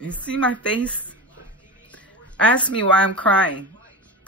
You see my face? Ask me why I'm crying,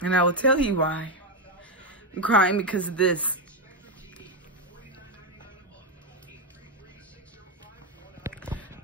and I will tell you why. I'm crying because of this.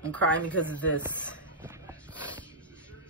I'm crying because of this.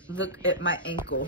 Look at my ankle.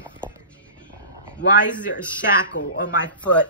Why is there a shackle on my foot?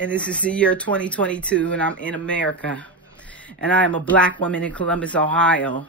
And this is the year 2022 and I'm in America. And I am a black woman in Columbus, Ohio,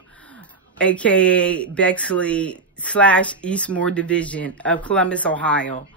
aka Bexley slash Eastmoor Division of Columbus, Ohio.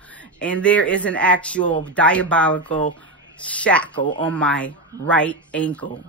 And there is an actual diabolical shackle on my right ankle.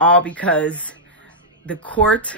All because the court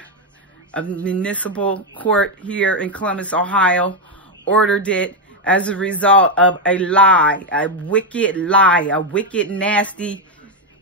of municipal court here in Columbus, Ohio ordered it as a result of a lie, a wicked lie, a wicked, nasty,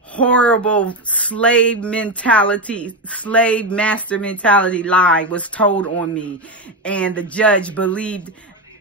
horrible slave mentality, slave master mentality lie was told on me. And the judge believed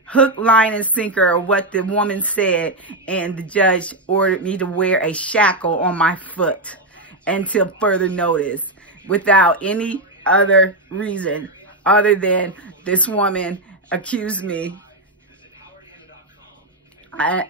hook, line, and sinker of what the woman said. And the judge ordered me to wear a shackle on my foot until further notice without any other reason other than this woman accused me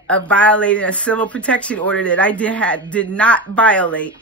of violating a civil protection order that I did had did not violate.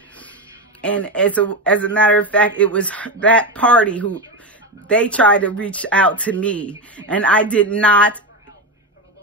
And as a as a matter of fact, it was that party who they tried to reach out to me, and I did not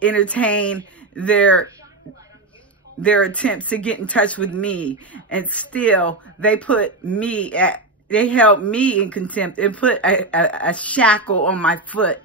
entertain their their attempts to get in touch with me. And still, they put me at they held me in contempt and put a, a, a shackle on my foot,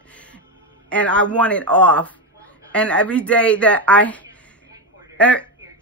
and I want it off. And every day that I,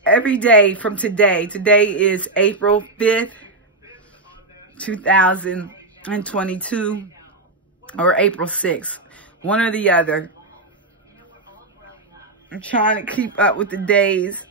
every day from today, today is April 5th, 2022, or April 6th, one or the other. I'm trying to keep up with the days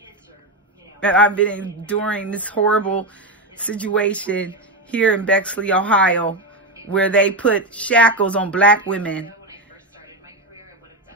that I've been enduring this horrible situation here in Bexley, Ohio, where they put shackles on black women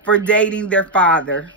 for dating their father.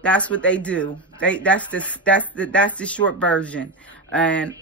That's what they do. They that's the that's the that's the short version. And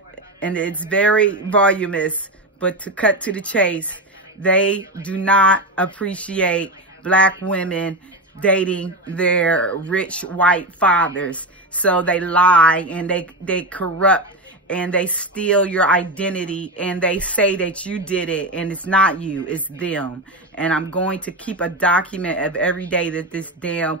and it's very voluminous, but to cut to the chase, they do not appreciate black women dating their rich white fathers. So they lie and they they corrupt and they steal your identity and they say that you did it and it's not you, it's them. And I'm going to keep a document of every day that this damn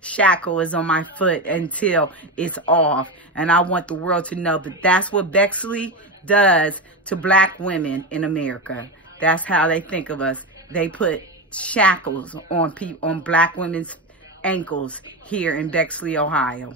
shackle is on my foot until it's off. And I want the world to know that that's what Bexley does to black women in America. That's how they think of us. They put shackles on people on black women's ankles here in Bexley, Ohio.